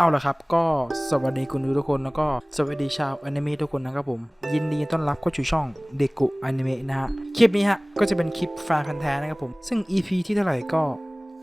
เอาละครับ ก็สวัสดีคุณดูทุกคนแล้วก็สวัสดีชาวอนิเมะทุกคนนะครับผม ยินดีต้อนรับเข้าสู่ช่องเด็กุอนิเมะนะฮะ คลิปนี้ฮะ ก็จะเป็นคลิปแฟนพันธ์แท้นะครับผม ซึ่ง EP ที่เท่าไหร่ก็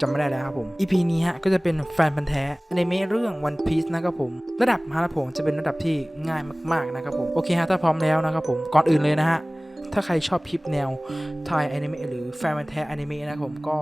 จำไม่ได้แล้วครับผม EP นี้ฮะ ก็จะเป็นแฟนพันธ์แท้อนิเมะเรื่อง One Piece นะครับผม ระดับฮาร์ดผมจะเป็นระดับที่ง่ายมากๆนะครับผม โอเคฮะ ถ้าพร้อมแล้วนะครับผม ก่อนอื่นเลยนะฮะ ถ้าใครชอบคลิปแนวไทยอนิเมะหรือแฟนพันธ์แท้อนิเมะนะครับผมก็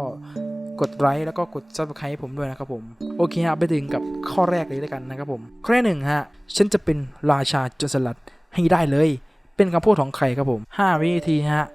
กดไลค์แล้วก็กด subscribe ให้ผมด้วยนะครับผม โอเคฮะไปถึงกับข้อแรกเลยแล้วกันนะครับผม ข้อแรกหนึ่งฮะ ฉันจะเป็นราชาโจรสลัดให้ได้เลย เป็นคำพูดของใครครับผม 5 วินาทีฮะ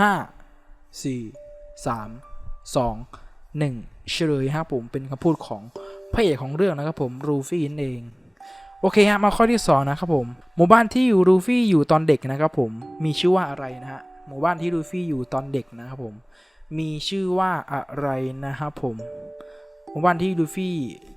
5 4 3 2 1เฉลยฮะผมเป็นคำพูดของพระเอกของเรื่องนะครับผมรูฟี่นั่นเองโอเคฮะมาข้อที่สองนะครับผมหมู่บ้านที่อยู่รูฟี่อยู่ตอนเด็กนะครับผมมีชื่อว่าอะไรนะฮะหมู่บ้านที่รูฟี่อยู่ตอนเด็กนะครับผม มีชื่อว่าอะไรนะครับผมหมู่บ้านที่ลูฟี่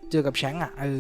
เจอกับแชงอะเออ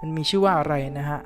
มันมีชื่อว่าอะไรนะฮะ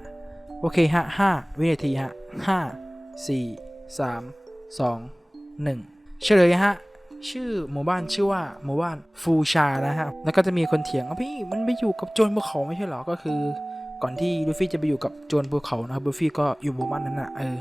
โอเคฮะห้าวินาทีฮะห้าสี่สามสองหนึ่งเฉลยฮะชื่อหมู่บ้านชื่อว่าหมู่บ้านฟูชานะฮะ แล้วก็จะมีคนเถียงว่าพี่มันไปอยู่กับโจรภูเขาไม่ใช่เหรอ ก็คือ ก่อนที่ลูฟี่จะไปอยู่กับโจรภูเขานะครับลูฟี่ก็อยู่หมู่บ้านนั้นนะเออ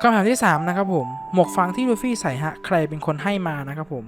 คำถามที่ 3 นะครับผม หมวกฟางที่ลูฟี่ใส่ฮะ ใครเป็นคนให้มานะครับผม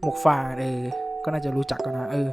หมวกฟางเออ ก็น่าจะรู้จักกันนะเออ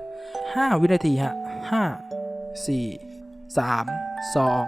ห้าวินาทีฮะห้าสี่สามสอง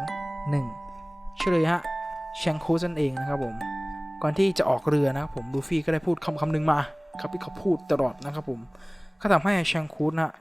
หนึ่งเฉลยฮะแชงคูสันเองนะครับผม ก่อนที่จะออกเรือนะครับผมลูฟี่ก็ได้พูดคำคำหนึ่งมาครับที่เขาพูดตลอดนะครับผมเขาทำให้แชงคูสนะ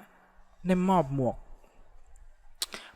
ได้มอบหมวก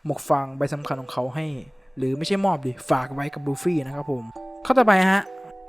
หมวกฟางใบสำคัญของเขาให้ หรือไม่ใช่มอบดิฝากไว้กับลูฟี่นะครับผม อต่อไปฮะ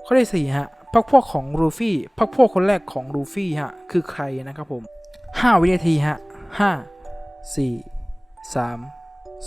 ข้อที่สี่ฮะพักพวกของลูฟี่พักพวกคนแรกของลูฟี่ฮะ คือใครนะครับผมห้าวินาทีฮะห้าสี่สาม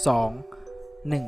สองหนึ่ง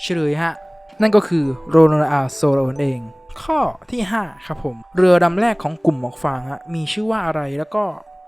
เฉลยฮะ นั่นก็คือโรโนอาโซโลนเอง ข้อที่ 5 ครับผม เรือลำแรกของกลุ่มหมอกฟางฮะมีชื่อว่าอะไรแล้วก็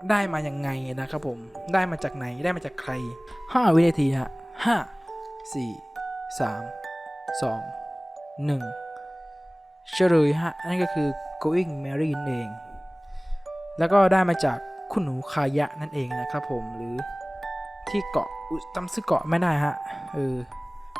ได้มาอย่างไงนะครับผม ได้มาจากไหนได้มาจากใคร 5 วินาทีฮะห้าสี่สามสองหนึ่ง เฉลยฮะนั่นก็คือ going Mary นั่นเอง แล้วก็ได้มาจากคุณหนูคายะนั่นเองนะครับผมหรือที่เกาะอุจำชื่อเกาะไม่ได้ฮะเออ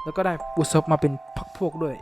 แล้วก็ได้อุศบมาเป็นพักพวกด้วย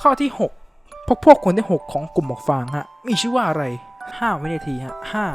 ข้อที่ 6 พวกพวกคนที่ 6 ของกลุ่มหมวกฟางฮะมีชื่อว่าอะไร 5 วินาทีฮะห้า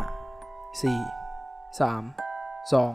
สี่สามสอง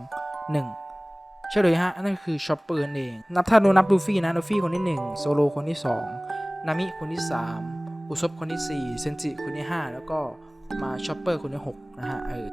หนึ่งเฉลยฮะนั่นคือชอปเปอร์นเอง นับถ้าโดนับลูฟี่นะลูฟี่คนที่ 1 โซโลคนที่ 2 นามิคนที่ 3 อุซบคนที่ 4 เซนจิคนที่ 5 แล้วก็มาชอปเปอร์คนที่ 6 นะฮะเออ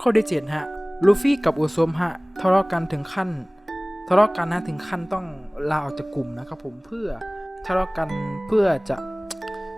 ข้อที่7ฮะลูฟี่กับอุซบฮะทะเลาะกันถึงขั้นทะเลาะกันนะถึงขั้นต้องลาออกจากกลุ่มนะครับผมเพื่อทะเลาะกันเพื่อจะ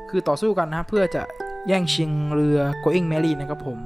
คือต่อสู้กันนะเพื่อจะแย่งชิงเรือ Going Merry นะครับผม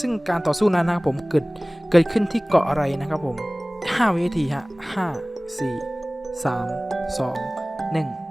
ซึ่งการต่อสู้นั้นนะครับผมเกิดเกิดขึ้นที่เกาะอะไรนะครับผม 5 วินาทีฮะ 5 4 3 2 1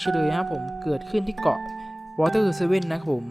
เฉลยครับผมเกิดขึ้นที่เกาะ Water Seven นะครับผม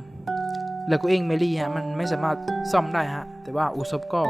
แล้วก็เองเมลี่ฮะมันไม่สามารถซ่อมได้ฮะแต่ว่าอุซบก็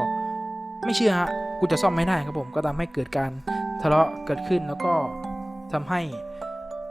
ไม่เชื่อฮะกูจะซ่อมไม่ได้ครับผมก็ทำให้เกิดการทะเลาะเกิดขึ้นแล้วก็ทำให้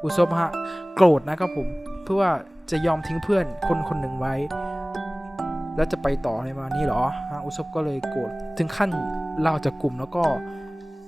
อุซบฮะโกรธนะครับผมเพื่อว่าจะยอมทิ้งเพื่อนคนคนหนึ่งไว้ แล้วจะไปต่อในมาณนี้หรอฮะอุซบก็เลยโกรธถึงขั้นลาจากกลุ่มแล้วก็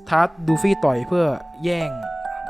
ท้าดูฟี่ต่อยเพื่อแย่ง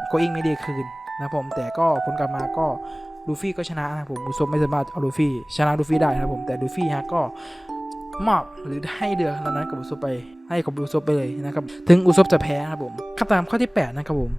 โกอิงไม่ดีคืน นะผมแต่ก็ผลกลับมาก็ลูฟี่ก็ชนะนะผมอุซบไม่สามารถเอาลูฟี่ชนะลูฟี่ได้นะผมแต่ลูฟี่ฮะก็มอบหรือให้เรือลำนั้นกับอุซบไปให้กับอุซบไปเลยนะครับถึงอุซบจะแพ้นะครับผมคำถามข้อที่ 8 นะครับผม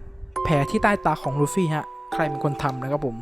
แผลที่ใต้ตาของลูฟี่ฮะใครเป็นคนทำนะครับผม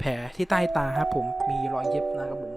แผลที่ใต้ตาครับผมมีรอยเย็บนะครับผม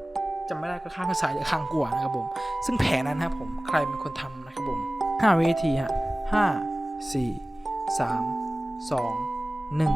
จำไม่ได้ก็ข้างซ้ายหรือข้างขวานะครับผม ซึ่งแผลนั้นนะครับผมใครเป็นคนทำนะครับผม5วินาทีฮะห้าสี่สามสองหนึ่ง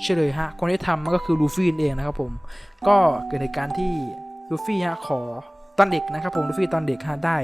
เฉลยฮะ คนที่ทำมันก็คือลูฟี่เองนะครับผม ก็เกิดเหตุการที่ลูฟี่ฮะขอตอนเด็กนะครับผมลูฟี่ตอนเด็กฮะได้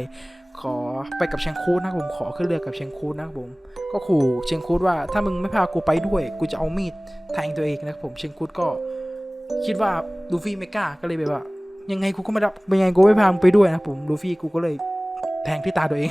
ขอไปกับเชงคูดนะครับผมขอขึ้นเรือกับเชงคูดนะครับผมก็ขู่เชงคูดว่าถ้ามึงไม่พากูไปด้วย กูจะเอามีดแทงตัวเองนะครับผมเชงคูดก็คิดว่าลูฟี่ไม่กล้าก็เลยแบบว่า ยังไงกูก็ไม่รับยังไงกูไม่พามึงไปด้วยนะผมลูฟี่กูก็เลยแทงที่ตาตัวเอง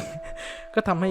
ก็ทำให้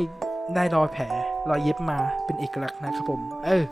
ได้รอยแผลรอยเย็บมาเป็นเอกลักษณ์นะครับผม เออ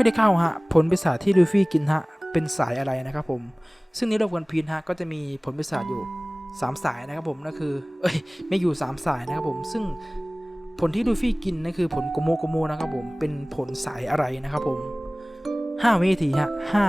ข้อที่เข้าฮะผลปีศาจที่ลูฟี่กินฮะเป็นสายอะไรนะครับผม ซึ่งในโลกวันพีนฮะก็จะมีผลปีศาจอยู่ 3 สายนะครับผมนั่นคือเอ้ยไม่อยู่ 3 สายนะครับผมซึ่งผลที่ลูฟี่กินนั่นคือผลโกโมโกโมนะครับผมเป็นผลสายอะไรนะครับผมห้าวินาทีฮะห้า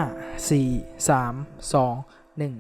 สี่สามสองหนึ่ง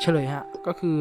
เฉลยฮะก็คือ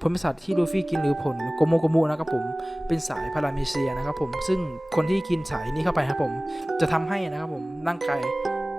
ผลปีศาจที่ลูฟี่กินหรือผลโกโมโกโมนะครับผมเป็นสายพาราเมเซียนะครับผมซึ่งคนที่กินสายนี้เข้าไปครับผมจะทำให้นะครับผมร่างกาย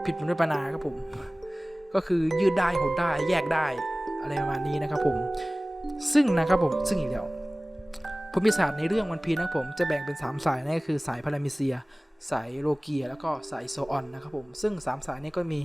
ผิดมนุษย์ปานาครับผม ก็คือยืดได้หดได้แยกได้อะไรประมาณนี้นะครับผมซึ่งนะครับผมซึ่งอีกแล้วผลปีศาจในเรื่องวันพีนะครับผมจะแบ่งเป็น 3 สายนั่นก็คือสายพารามิเซีย สายโลเกีย แล้วก็สายโซออนนะครับผมซึ่ง 3 สายนี้ก็มี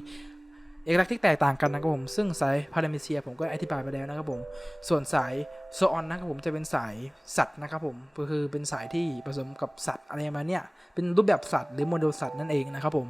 เอกลักษณ์ที่แตกต่างกันนะครับผม ซึ่งสายพารามิเซียผมก็อธิบายไปแล้วนะครับผม ส่วนสายโซออนนะครับผมจะเป็นสายสัตว์นะครับผมก็คือเป็นสายที่ผสมกับสัตว์อะไรมาเนี่ย เป็นรูปแบบสัตว์หรือโมเดลสัตว์นั่นเองนะครับผม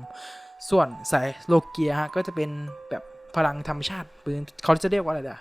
ส่วนสายโลเกียฮะก็จะเป็นแบบพลังธรรมชาติหรือเขาจะเรียกว่าอะไรอะ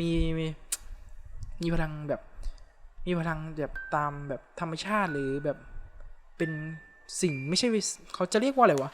มีมีมีพลังแบบมีพลังแบบตามแบบธรรมชาติหรือแบบเป็นสิ่งไม่ใช่เขาจะเรียกว่าอะไรวะ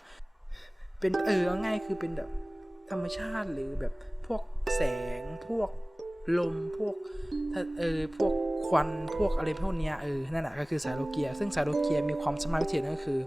เป็นเออง่ายคือเป็นแบบ ธรรมชาติหรือแบบพวกแสงพวกลมพวกเออพวกควันพวกอะไรพวกเนี้ยเออนั่นแหะก็คือสายโลเกีย ซึ่งสายโลเกียมีความสามารถพิเศษนั่นก็คือ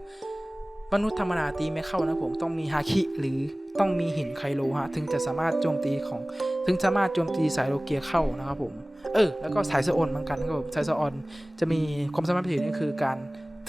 มนุษย์ธรรมดาตีไม่เข้านะผมต้องมีฮาคิหรือต้องมีหินไคโลฮะถึงจะสามารถโจมตีของถึงสามารถโจมตีสายโลเกียเข้านะครับผมเออแล้วก็สายโซออนเหมือนกันะครับผมสายโซออนจะมีความสามารถพิเศษนั่นคือการ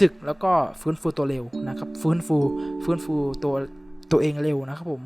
ถึกแล้วก็ฟื้นฟูตัวเร็วนะครับฟื้นฟูฟื้นฟูตัวตัวเองเร็วนะครับผม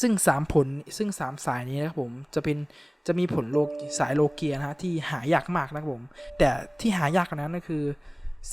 ซึ่ง 3 ผลซึ่ง 3 สายนี้นะครับผมจะเป็นจะมีผลโลกสายโลเกียนะฮะที่หายากมากนะครับผม แต่ที่หายากกว่านั้นก็คือ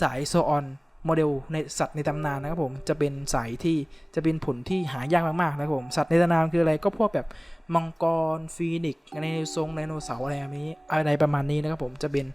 สายโซออนโมเดลในสัตว์ในตำนานนะครับผมจะเป็นสายที่จะเป็นผลที่หายากมากๆนะครับผมสัตว์ในตำนานคืออะไรก็พวกแบบมังกรฟีนิกซ์ในทรงไดโนเสาร์อะไรแบบนี้อะไรประมาณนี้นะครับผมจะเป็น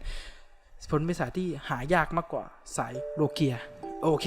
ผลเป็นสายที่หายากมากกว่าสายโลเกียโอเค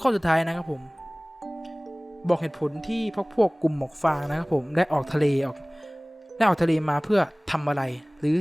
ข้อสุดท้ายนะครับผม บอกเหตุผลที่พวกพวกกลุ่มหมอกฟางนะครับผมได้ออกทะเลออกได้ออกทะเลมาเพื่อทำอะไร หรือ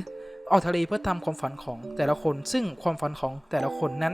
ออกทะเลเพื่อทำความฝันของแต่ละคน ซึ่งความฝันของแต่ละคนนั้น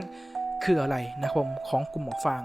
คืออะไรนะครับผมของกลุ่มหมอกฟาง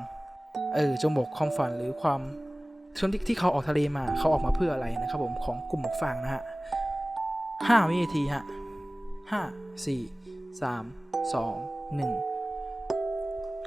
เออจงบอกความฝันหรือความชนที่ที่เขาออกทะเลมาเขาออกมาเพื่ออะไรนะครับผมของกลุ่มหมอกฟางนะฮะห้าวินาทีฮะห้าสี่สามสองหนึ่ง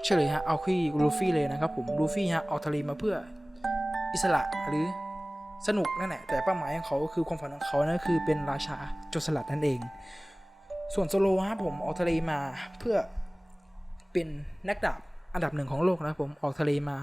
เฉลยฮะเอาที่ลูฟี่เลยนะครับผมลูฟี่ฮะออกทะเลมาเพื่อ อิสระหรือสนุกนั่นแหละแต่เป้าหมายของเขาก็คือความฝันของเขานั่นคือเป็นราชาโจรสลัดนั่นเอง ส่วนโซโลฮะผมออกทะเลมาเพื่อเป็นนักดาบอันดับหนึ่งของโลกนะครับผมออกทะเลมา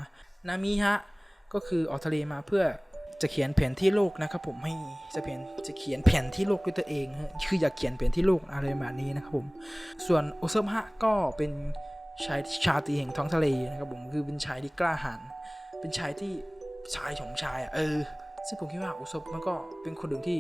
นามิฮะก็คือออกทะเลมาเพื่อจะเขียนแผนที่โลกนะครับผมให้จะเขียนจะเขียนแผนที่โลกด้วยตัวเองคืออยากเขียนแผนที่โลกอะไรแบบนี้นะครับผมส่วนโอเซมฮะก็เป็นชายชาตรีแห่งท้องทะเลนะครับผมคือเป็นชายที่กล้าหาญเป็นชายที่ ชายของชายอะเออ ซึ่งผมคิดว่าอุศบมันก็เป็นคนหนึ่งที่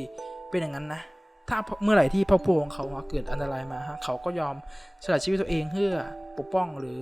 เป็นอย่างนั้นนะ ถ้าเมื่อไหร่ที่พ่อพ่ของเขาอะเกิดอันตรายมาฮะเขาก็ยอมสละชีวิตตัวเองเพื่อปกป้องหรือ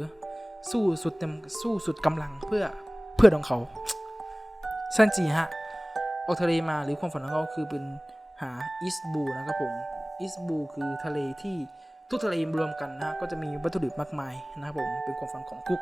สู้สุดเต็มสู้สุดกำลังเพื่อเพื่อนของเขาซันจีฮะออกทะเลมาหรือความฝันของเขาคือเป็นหาอิสบูนะครับผมอิสบูคือทะเลที่ทุกทะเลรวมกันนะฮะก็จะมีวัตถุดิบมากมายนะครับผมเป็นความฝันของทุก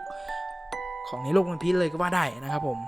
ของในโลกมันพีเลยก็ว่าได้นะครับผม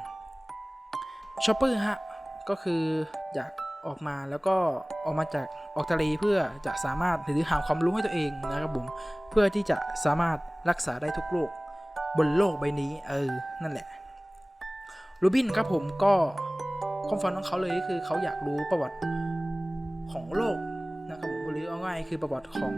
ชอปเปอร์ฮะ ก็คืออยากออกมาแล้วก็ออกมาจากออกทะเลเพื่อจะสามารถหรือหาความรู้ให้ตัวเองนะครับผมเพื่อที่จะสามารถรักษาได้ทุกโรคบนโลกใบนี้เออนั่นแหละโรบินครับผมก็ความฝันของเขาเลยก็คือเขาอยากรู้ประวัติของโลกนะครับผมหรือเอาง่ายคือประวัติของ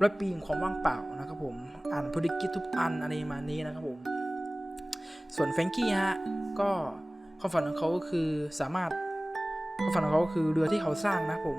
ร้อยปีของความว่างเปล่านะครับผมอ่านพอดิกิจทุกอันอะไรมานี้นะครับผมส่วนแฟรงกี้ฮะก็ ความฝันของเขาก็คือสามารถความฝันของเขาก็คือเรือที่เขาสร้างนะผม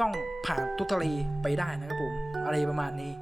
ต้องผ่านทุกทะเลไปได้นะครับผมอะไรประมาณนี้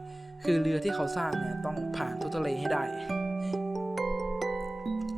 คือเรือที่เขาสร้างเนี่ยต้องผ่านทุกทะเลให้ได้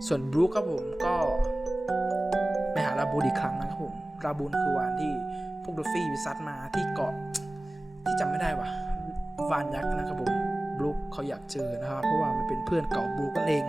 ส่วนบรูคครับผมก็ไปหาลาบูนอีกครั้งนะครับผมลาบูนคือวานที่พวกลูฟี่วิซัดมาที่เกาะที่จำไม่ได้ว่ะวานยักษ์นะครับผมบรูคเขาอยากเจอนะครับเพราะว่ามันเป็นเพื่อนเก่าบรูคนั่นเอง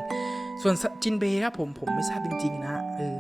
ส่วนจินเบย์ครับผมผมไม่ทราบจริงๆนะเออ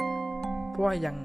เพราะว่ายัง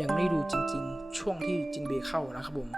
ยังไม่ดูจริง ๆ ช่วงที่จินเบย์เข้านะครับผม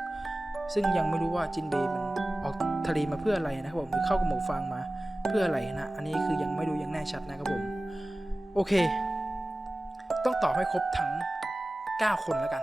ซึ่งยังไม่รู้ว่าจินเบย์มันออกทะเลมาเพื่ออะไรนะครับผมหรือเข้ากับหมูฟางมาเพื่ออะไรนะ อันนี้คือยังไม่รู้ยังแน่ชัดนะครับผม โอเค ต้องตอบให้ครบทั้ง 9 คนแล้วกัน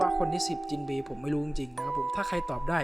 ว่าคนที่ 10 จินเบย์ผมไม่รู้จริงๆนะครับผม ถ้าใครตอบได้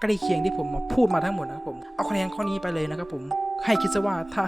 ใกล้เคียงที่ผมมาพูดมาทั้งหมดนะครับผม เอาคะแนนข้อนี้ไปเลยนะครับผม ให้คิดซะว่าถ้า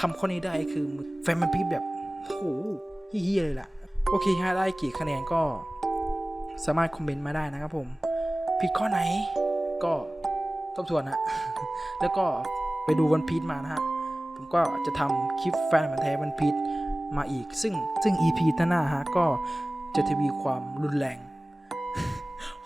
ทำข้อนี้ได้คือแฟนมันพีแบบโหเฮี้ยเลยล่ะ โอเคฮะได้กี่คะแนนก็สามารถคอมเมนต์มาได้นะครับผม ผิดข้อไหนก็ทบทวนนะแล้วก็ไปดูวันพีชมานะฮะ ผมก็จะทำคลิปแฟนมันแท้วันพีชมาอีก ซึ่งซึ่ง EP หน้าฮะก็จะทวีความรุนแรง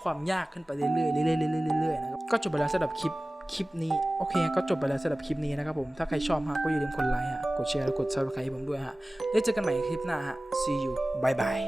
ความยากขึ้นไปเรื่อยๆเรื่อยๆเรื่อยๆเรื่อยๆนะครับก็จบไปแล้วสำหรับคลิป คลิปนี้ โอเคก็จบไปแล้วสำหรับคลิปนี้นะครับผม ถ้าใครชอบฮะก็อย่าลืมกดไลค์ฮะ กดแชร์และกด subscribe ให้ผมด้วยฮะ ได้เจอกันใหม่คลิปหน้าฮะ see you bye bye